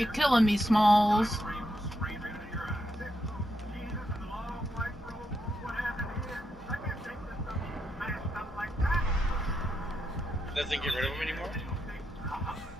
You're killing me, Smalls. Doesn't get rid of them anymore?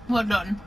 What done?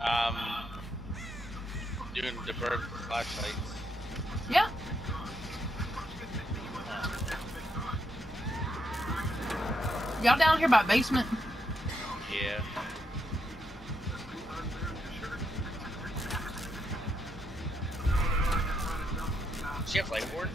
Um, doing the bird flashlights. Yeah. Y'all down here by basement? Yeah. Does she have Lightborn?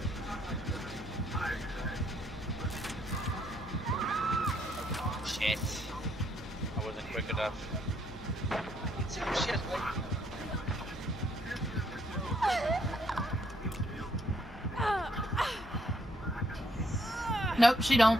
Shit. I wasn't quick enough. She has light- Nope, she don't.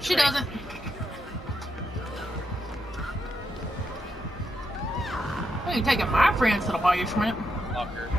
She doesn't. I ain't taking my friends to the basement. Locker.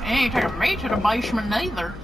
I ain't taking me to the basement neither.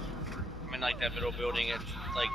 I'm in like that middle building. It's like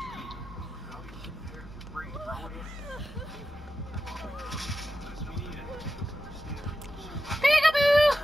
Peekaboo!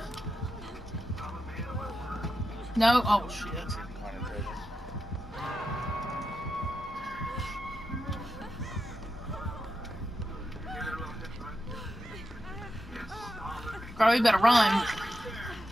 No, oh shit. Girl, you better run.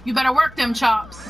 You better work them chops.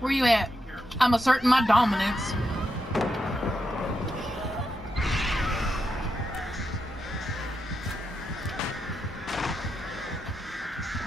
Where you at? I'm asserting my dominance.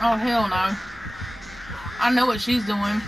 Oh hell no. I know what she's doing.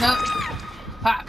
Nope. Fuck.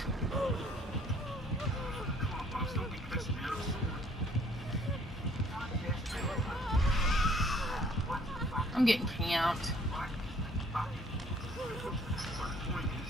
I'm getting camped.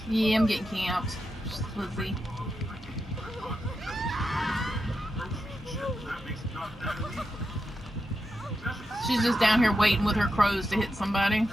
Yeah, I'm getting camped. Let's. She's just down here waiting with her crows to hit somebody.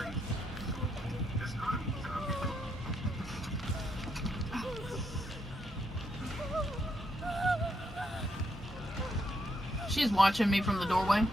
She's watching me from the doorway.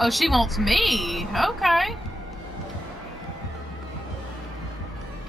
Oh, she wants me. Okay.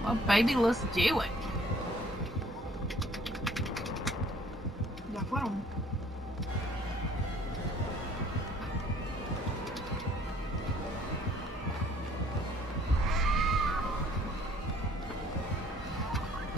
Well, baby, let's do it.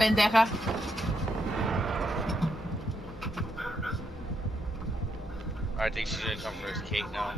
Pendeja. I think she's gonna come for his cake now.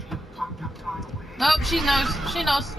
Nope, she knows. She knows.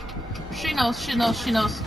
She knows. She knows. She knows.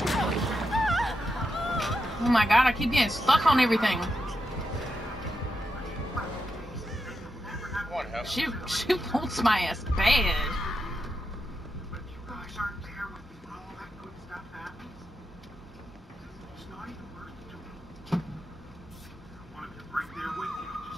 Oh my god, I keep getting stuck on everything. She she wants my ass bad.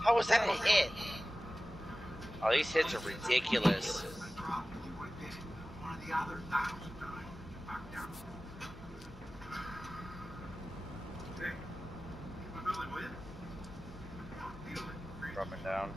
How was that a hit? Oh, these hits are ridiculous. I dropped you would have been one of the other thousand times. Back down. Hey, keep my belly, will you? Feel it. Dropping down.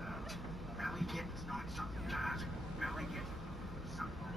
Belly get is not something to ask. Belly get is something.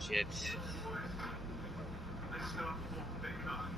Shit. I just got off the phone with Big Con.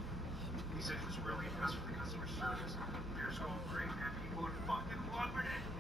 He said he was really impressed with the customer service. Beer's going great, man. People are fucking loving it.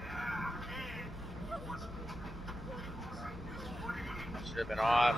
Should have been off.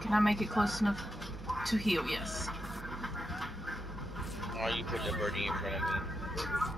Can I make it close enough to heal, yes. Oh, you put the birdie in front of me.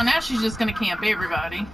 Oh, now she's just gonna camp everybody.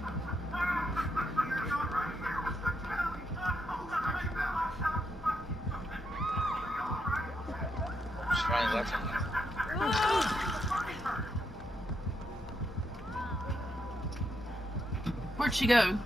Where'd she go?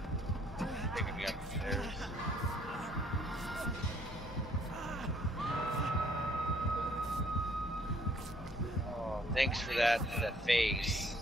Oh, thanks for that, that face.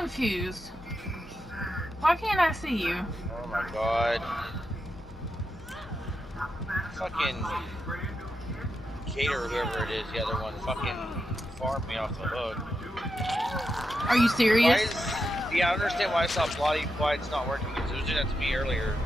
Confused. Why can't I see you? Oh my god. Fucking Cater, whoever it is, the other one, fucking farmed me off the hook. Are you serious? is, yeah, I don't understand why I saw Bloody why it's not working because it was doing that to me earlier.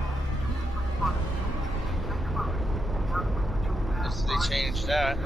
This, they changed that.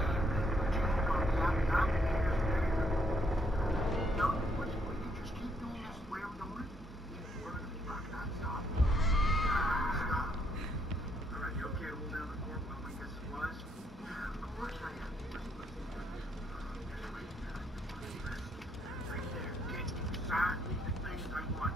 Exactly the things I want.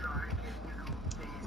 Try and get, you know, days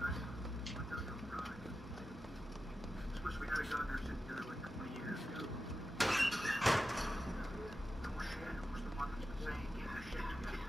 That's what does it right. Just wish we had a gun there sitting together like 20 years ago. No shit, who's the one that's been saying get the shit together?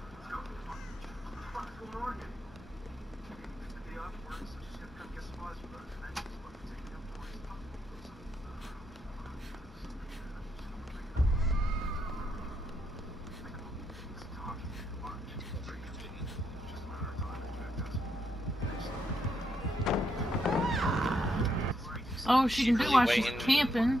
Oh, she can do really while she's camping.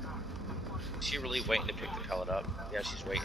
Is she really waiting to pick the pellet up? Yeah, she's waiting.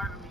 Driving me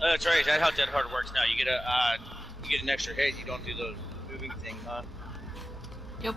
Oh, that's right. That's how Dead Hard works now. You get a uh, you get an extra hit. You don't do those moving thing, huh? Yep.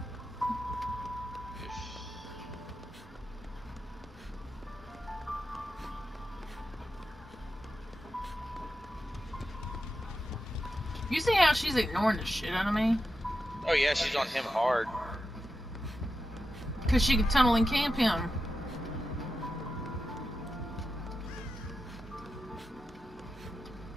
You see how she's ignoring the shit out of me? Oh yeah, she's on him hard. Because she can tunnel and camp him.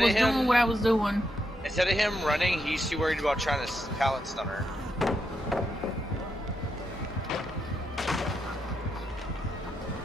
I was him- doing what I was doing. Instead of him running, he's too worried about trying to pallet stun her.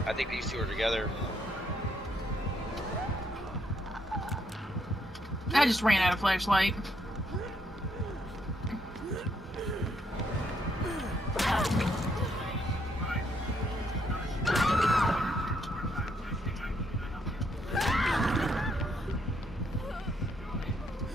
I think these two are together. I just ran out of flashlight.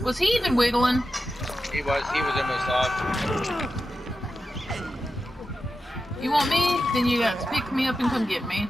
Was he even wiggling? He was. He was in this log. You want me? Then you got to pick me up and come get me.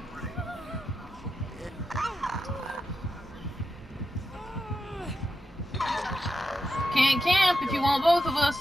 Can't camp if you want both of us.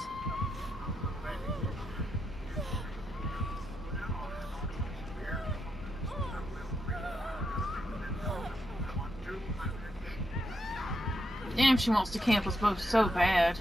Damn, she wants to camp us both so bad.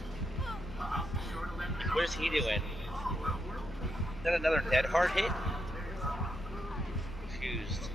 What is he doing? Is that another dead hard hit? Confused.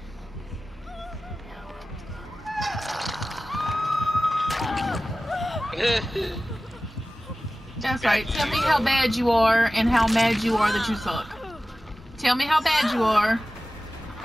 That's right. Tell me how bad you are and how mad you are that you suck. Tell me how bad you are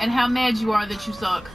and how mad you are that you suck.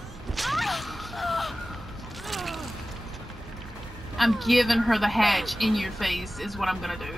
I'm giving her the hatch in your face is what I'm gonna do.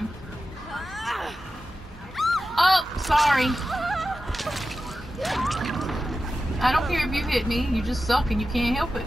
Oh, sorry. I don't care if you hit me, you just suck and you can't help it.